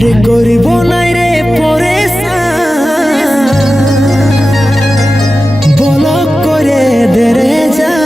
আরে করিব নাই রে পরে বল করে দেরে যা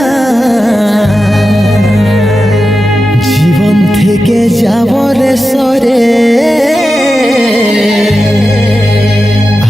জীবন থেকে যাব রে সরে।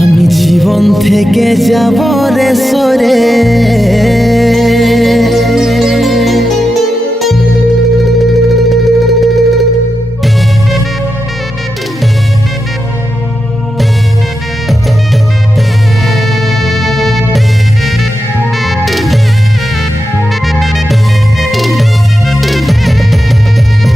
আমি জীবন থেকে যাব রে সরে।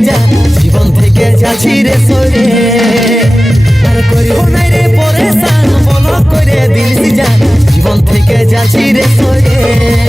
যা, জীবন থেকে যাচ্ছি রে সরে। আর করিও নাই রে পরে সান বলো করে দিলিস জীবন থেকে যাচ্ছি রে সরে।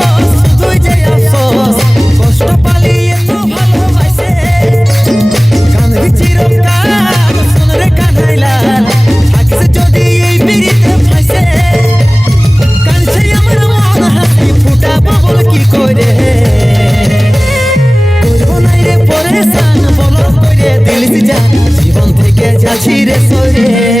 জান বলক করে দিলিস জান জীবন থেকে যাচ্ছি রে সরে।